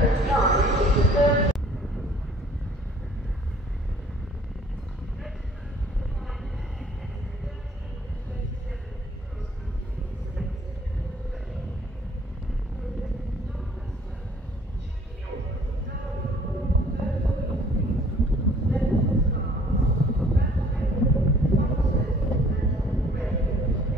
that it's done.